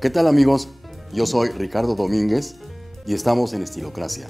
¿Qué tal amigos? Yo soy Ricardo Domínguez y estamos en Estilocracia.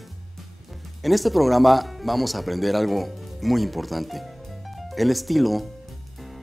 En este programa vamos a aprender algo muy importante. El estilo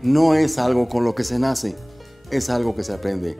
no es algo con lo que se nace, es algo que se aprende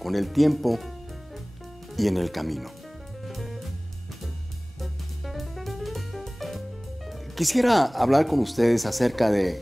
con el tiempo y en el camino. Quisiera hablar con ustedes acerca de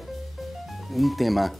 un tema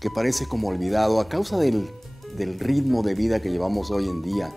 que parece como olvidado a causa del del ritmo de vida que llevamos hoy en día.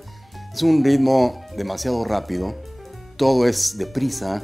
Es un ritmo demasiado rápido, todo es deprisa,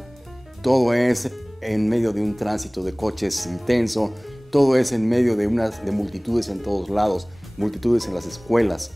todo es en medio de un tránsito de coches intenso, todo es en medio de, unas, de multitudes en todos lados, multitudes en las escuelas,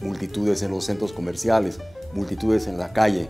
multitudes en los centros comerciales, multitudes en la calle.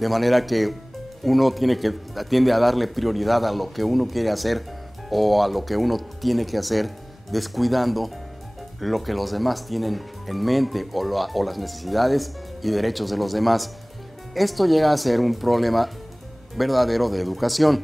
De manera que uno tiene que, tiende a darle prioridad a lo que uno quiere hacer o a lo que uno tiene que hacer, descuidando lo que los demás tienen en mente o, las necesidades y derechos de los demás. Esto llega a ser un problema verdadero de educación.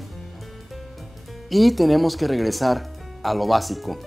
Y tenemos que regresar a lo básico,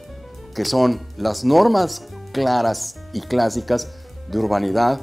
que son las normas claras y clásicas de urbanidad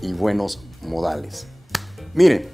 y buenos modales. Mire,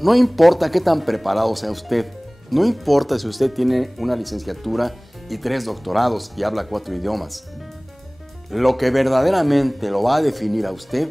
no importa qué tan preparado sea usted, no importa si usted tiene una licenciatura y tres doctorados y habla cuatro idiomas. Lo que verdaderamente lo va a definir a usted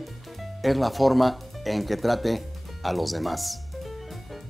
es la forma en que trate a los demás.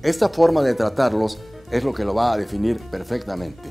Esta forma de tratarlos es lo que lo va a definir perfectamente.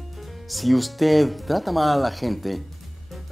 Si usted trata mal a la gente,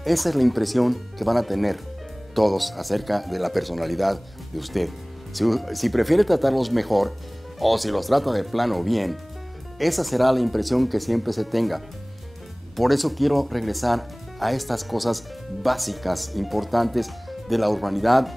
esa es la impresión que van a tener todos acerca de la personalidad de usted. Si, prefiere tratarlos mejor o si los trata de plano bien, esa será la impresión que siempre se tenga. Por eso quiero regresar a estas cosas básicas, importantes de la urbanidad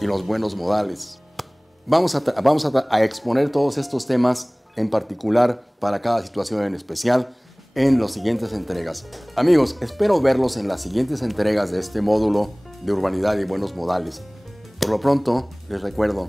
y los buenos modales. Vamos a, vamos a, exponer todos estos temas en particular para cada situación en especial en las siguientes entregas. Amigos, espero verlos en las siguientes entregas de este módulo de urbanidad y buenos modales. Por lo pronto, les recuerdo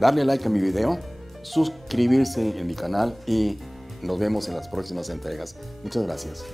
darle like a mi video, suscribirse en mi canal y nos vemos en las próximas entregas. Muchas gracias.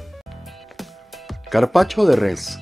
Carpacho de res.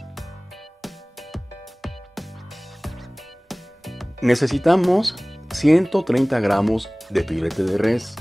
Necesitamos 130 gramos de filete de res.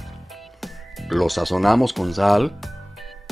Lo sazonamos con sal,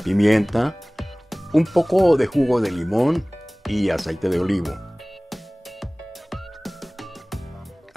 pimienta, un poco de jugo de limón y aceite de olivo.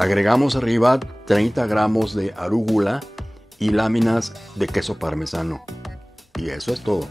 Agregamos arriba 30 gramos de arúgula y láminas de queso parmesano. Y eso es todo.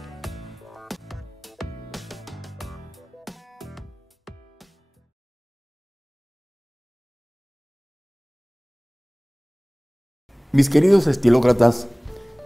Mis queridos estilócratas,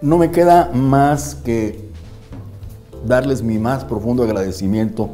no me queda más que darles mi más profundo agradecimiento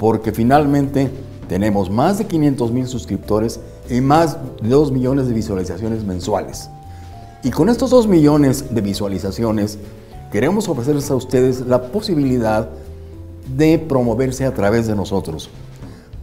porque finalmente tenemos más de 500 mil suscriptores y más de 2 millones de visualizaciones mensuales. Y con estos 2 millones de visualizaciones, queremos ofrecerles a ustedes la posibilidad de promoverse a través de nosotros.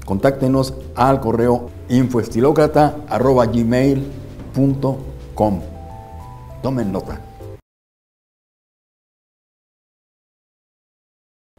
Contáctenos al correo infoestilocrata.gmail.com. Tomen nota.